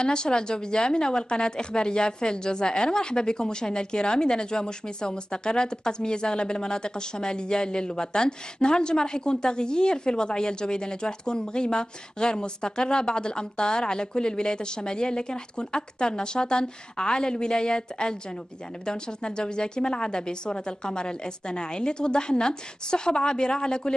النشرة الجوية من أول قناة إخبارية في الجزائر. مرحبا بكم مشاهدينا الكرام. إذا أجواء مشمسة ومستقرة تبقى تميز أغلب المناطق الشمالية للوطن. نهار الجمعة راح يكون تغيير في الوضعية الجوية. إذا الأجواء راح تكون مغيمة غير مستقرة. بعض الأمطار على كل الولايات الشمالية لكن راح تكون أكثر نشاطا على الولايات الجنوبية. نبدأ نشرتنا الجوية كما العادة بصورة القمر الاصطناعي. اللي توضح لنا سحب عابرة على كل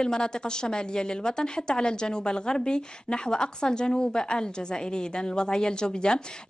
المناطق الشمالية للوطن حتى على الجنوب الغربي نحو أقصى الجنوب الجزائري. إذا الوضعية الجوية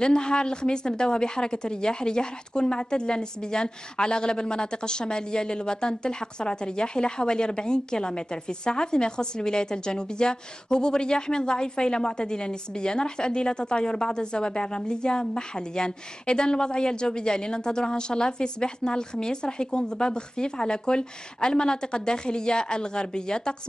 للنهار الخميس نبداوها بحركة الرياح. الرياح راح تكون معتدلة نسبيا على أغلب المناطق الشمالية للوطن. تلحق سرعة الرياح إلى حوالي 40 كم في الساعة فيما يخص الولايات الجنوبية. هبوب رياح من ضعيفة إلى معتدلة نسبيا. راح تؤدي إلى تطاير بعض الزوابع الرملية محليا. إذا الوضعية الجوية اللي ننتظرها إن شاء الله في صباح نهار الخميس راح يكون ضباب خفيف على كل المناطق الداخلية الغربية. طقس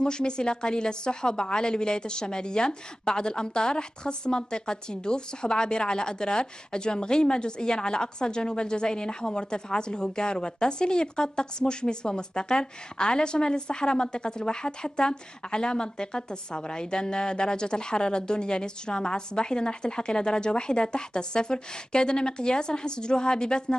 مشمس إلى قليل السحب على الولايات الشمالية. بعض الأمطار راح تخص منطقة تندوف سحب عابرة على أضرار أجواء مغيمة جزئيا على أقصى الجنوب الجزائري نحو مرتفعات الهجار والتاسلي يبقى الطقس مشمس ومستقر على شمال الصحراء منطقة الواحات حتى على منطقة الصورة. إذا درجة الحرارة الدنيا نسجلها مع الصباح. إذا راح تلحق إلى درجة واحدة تحت الصفر. كادنا مقياس راح نسجلوها بباتنا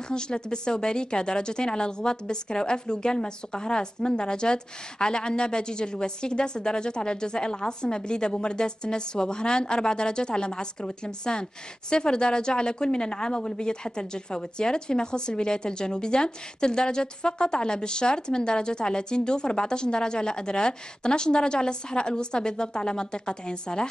خنشلة بسة وباريكا درجتين على الغواط بسكرة وأفلو. قلمة السوق هراس 8 درجات على عنابة جيجة الواسكيك 6 درجات على الجزائر العاصمة بليدة بومرداس تنس وبهران. 4 درجات على معسكر وتلمسان. صفر درجة على كل من النعامة والبيض حتى الجلفة وتيارت فيما يخص الولايات الجنوبية. 3 درجات فقط على بشار 8 درجات على تندوف 14 درجة على أدرار 12 درجة على الصحراء الوسطى بالضبط على منطقة عين صلاح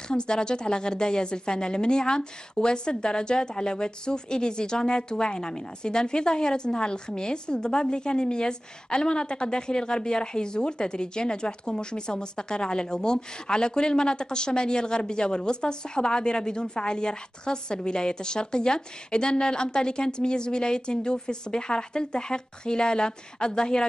5 درجات على غرداية زلفانة المنيعة و6 درجات على واتسوف إليزي جانات وعين عميناس إذا في ظاهرة نهار الخميس الضباب اللي كان يميز المناطق الداخلية الغربية راح يزول تدريجيا الأجواء تكون مشمسة ومستقرة على العموم. على كل المناطق الشمالية الغربية والوسطى السحب عابرة بدون فعالية راح تخص الولايات الشرقية. إذا الأمطار اللي كانت تميز ولاية تندوف في الصبيحة راح تلتحق خلال الظهيرة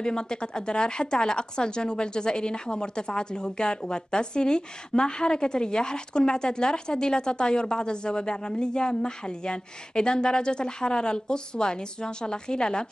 بمنطقة أدرار حتى على أقصى الجنوب الجزائري نحو مرتفعات الهجار والتاسيلي مع حركة الرياح راح تكون معتدلة راح تؤدي إلى تطاير بعض الزوابع الرملية محليا. إذا درجة الحرارة القصوى نسجل إن شاء الله خلال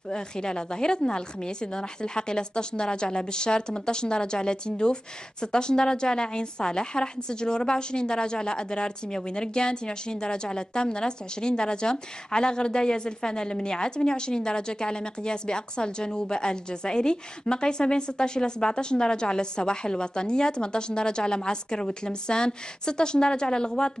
خلال ظهيرة نهار الخميس. إذا راح تلحق إلى 16 درجة على بشار 18 درجة على تندوف 16 درجة على عين صالح. راح نسجلوا 24 درجة على أدرار تيميا ونرقان 22 درجة على التام 20 درجة على غرداية زلفانة المنيعة 28 درجة على مقياس بأقصى الجنوب الجزائري. مقاييس ما بين 16 إلى 17 درجة على السواحل الوطنية 18 درجة على معسكر وتلمسان 16 درجة على الغواط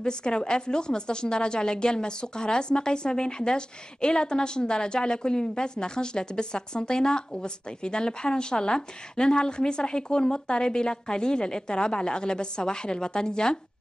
بسكرة وأفلو 15 درجة على قلمة سوق هراس. مقاييس ما بين 11 إلى 12 درجة على كل من باتنا خنجلة بسة قسنطينة وسطيف إذا البحر إن شاء الله. لنهار الخميس راح يكون مضطرب إلى قليل الإضطراب على أغلب السواحل الوطنية.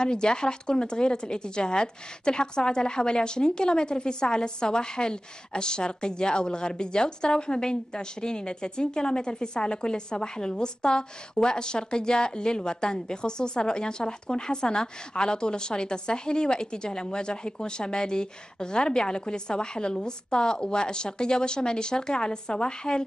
الرياح راح تكون متغيرة الاتجاهات تلحق سرعتها حوالي 20 كم في الساعة على السواحل الشرقية أو الغربية وتتراوح ما بين 20 إلى 30 كم في الساعة على كل السواحل الوسطى والشرقية للوطن. بخصوص الرؤية إن شاء الله راح تكون حسنة على طول الشريط الساحلي واتجاه الأمواج راح يكون شمالي غربي على كل السواحل الوسطى والشرقية وشمالي شرقي على السواحل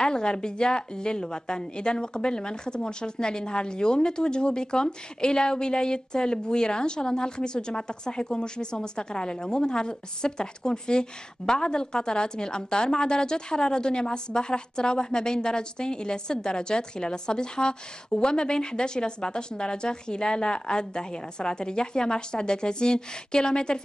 الغربية للوطن. إذا وقبل ما نختم نشرتنا لنهار اليوم نتوجه بكم إلى ولاية بويره إن شاء الله نهار الخميس والجمعة الطقس راح يكون مشمس ومستقر على العموم. نهار السبت راح تكون فيه بعض القطرات من الأمطار مع درجات حرارة دنيا مع الصباح. راح تتراوح ما بين درجتين إلى 6 درجات خلال الصبيحه وما بين 11 إلى 17 درجة خلال الظهيره سرعة الرياح فيها ما راح تتعدى 30 كيلومتر في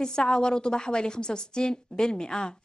الساعة ورطوبة حوالي 65%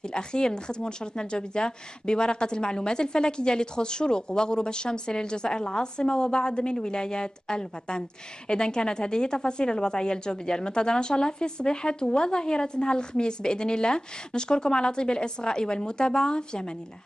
في الأخير نختم نشرتنا الجوية بورقة المعلومات الفلكية اللي تخص شروق وغروب الشمس للجزائر العاصمة وبعض من ولايات الوطن. اذا كانت هذه تفاصيل الوضعية الجوية. المنتظرة إن شاء الله في صبيحة وظهيرة نهار الخميس بإذن الله. نشكركم على طيب الإصغاء والمتابعة. في أمان الله.